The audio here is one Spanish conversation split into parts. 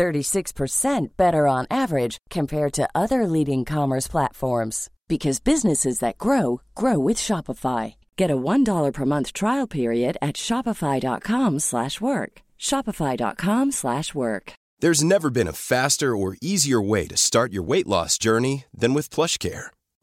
36% better on average compared to other leading commerce platforms because businesses that grow grow with Shopify. Get a $1 per month trial period at shopify.com/work. shopify.com/work. There's never been a faster or easier way to start your weight loss journey than with PlushCare.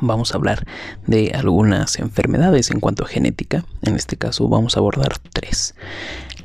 vamos a hablar de algunas enfermedades en cuanto a genética. En este caso vamos a abordar tres.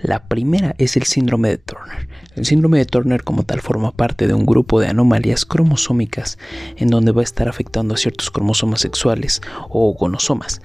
La primera es el síndrome de Turner. El síndrome de Turner como tal forma parte de un grupo de anomalías cromosómicas en donde va a estar afectando a ciertos cromosomas sexuales o gonosomas.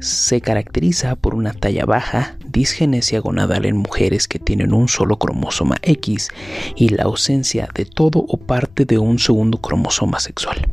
Se caracteriza por una talla baja, disgenesia gonadal en mujeres que tienen un solo cromosoma X y la ausencia de todo o parte de un segundo cromosoma sexual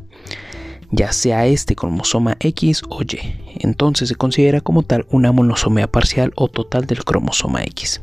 ya sea este cromosoma X o Y. Entonces se considera como tal una monosomía parcial o total del cromosoma X.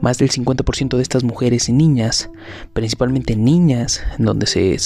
Más del 50% de estas mujeres y niñas, principalmente niñas, en donde se,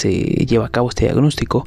lleva a cabo este diagnóstico,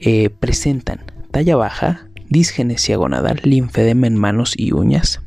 eh, presentan talla baja, disgenesia gonadal, linfedema en manos y uñas,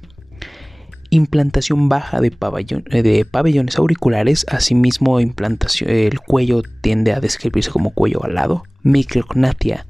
implantación baja de, de, pabellones auriculares, asimismo implantación, el cuello tiende a describirse como cuello alado, micrognatia,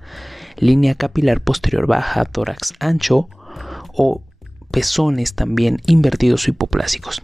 línea capilar posterior baja, tórax ancho o pezones también invertidos o hipoplásicos.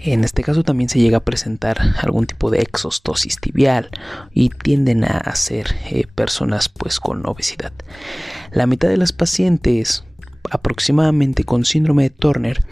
En este caso también se llega a presentar algún tipo de exostosis tibial y tienden a ser eh, personas pues con obesidad. La mitad de las pacientes aproximadamente con síndrome de Turner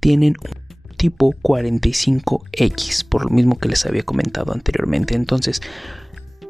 tienen un tipo 45X, por lo mismo que les había comentado anteriormente. Entonces,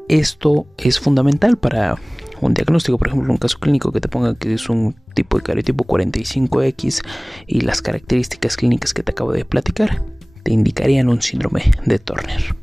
esto es fundamental para un diagnóstico, por ejemplo, un caso clínico que te ponga que es un tipo de cariotipo 45X y las características clínicas que te acabo de platicar te indicarían un síndrome de Turner.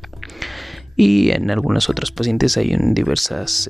Y en algunas otras pacientes hay diversas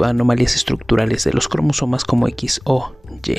anomalías estructurales de los cromosomas como X o Y.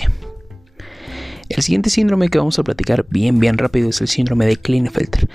El siguiente síndrome que vamos a platicar bien, bien rápido es el síndrome de Klinefelter.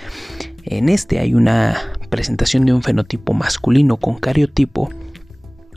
En este hay una presentación de un fenotipo masculino con cariotipo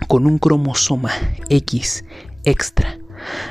con un cromosoma X extra.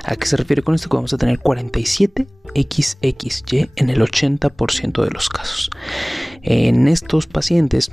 ¿A qué se refiere con esto? Que vamos a tener 47 XXY en el 80% de los casos. En estos pacientes,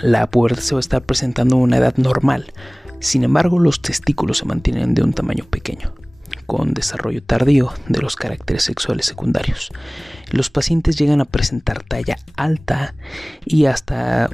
la pubertad se va a estar presentando a una edad normal. Sin embargo, los testículos se mantienen de un tamaño pequeño con desarrollo tardío de los caracteres sexuales secundarios. Los pacientes llegan a presentar talla alta y hasta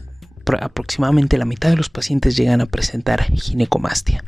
aproximadamente la mitad de los pacientes llegan a presentar ginecomastia.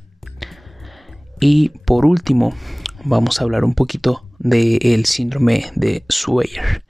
Y por último, vamos a hablar un poquito del síndrome de Sweyer.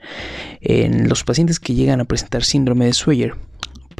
En los pacientes que llegan a presentar síndrome de Sweyer,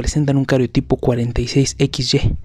presentan un cariotipo 46XY.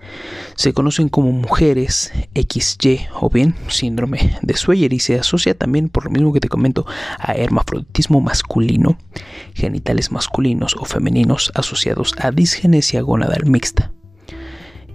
Se conocen como mujeres XY o bien síndrome de Sweyer y se asocia también, por lo mismo que te comento, a hermafroditismo masculino, genitales masculinos o femeninos asociados a disgenesia gonadal mixta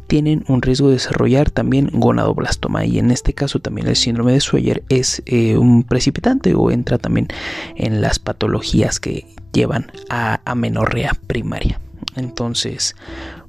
tienen un riesgo de desarrollar también gonadoblastoma y en este caso también el síndrome de Sweyer es eh, un precipitante o entra también en las patologías que llevan a amenorrea primaria. Entonces,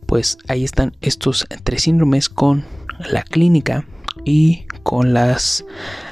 pues ahí están estos tres síndromes con la clínica y con las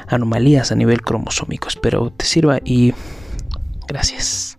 anomalías a nivel cromosómico. Espero te sirva y gracias.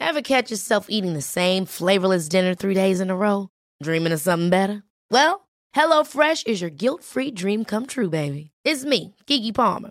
Ever catch yourself eating the same flavorless dinner three days in a row? Dreaming of something better? Well, HelloFresh is your guilt-free dream come true, baby. It's me, Kiki Palmer.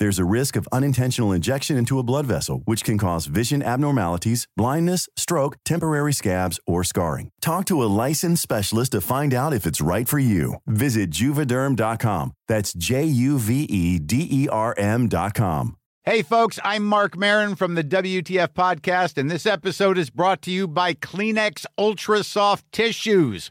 There's a risk of unintentional injection into a blood vessel, which can cause vision abnormalities, blindness, stroke, temporary scabs, or scarring. Talk to a licensed specialist to find out if it's right for you. Visit juvederm.com. That's J U V E D E R M.com. Hey, folks, I'm Mark Marin from the WTF Podcast, and this episode is brought to you by Kleenex Ultra Soft Tissues,